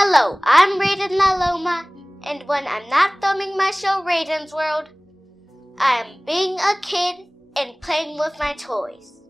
Hello, I'm Raiden Laloma, and when I'm not filming my show Raiden's World, I'm being a kid and playing with my toys.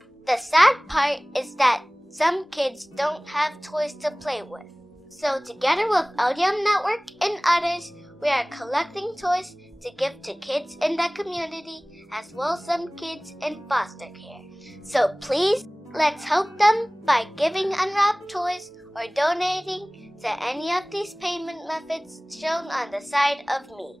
The sad part is that some kids don't have toys to play with. So together with LDM Network and others, we are collecting toys to give to kids in the community as well as some kids in foster care. So please, let's help them by giving unwrapped toys or donating to any of these payment methods shown on the side of me.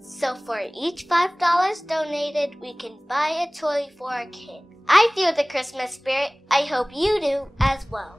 So for each $5 donated, we can buy a toy for a kid. I feel the Christmas spirit. I hope you do as well.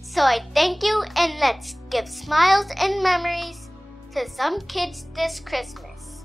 So I thank you and let's give smiles and memories to some kids this Christmas.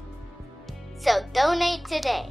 So donate today.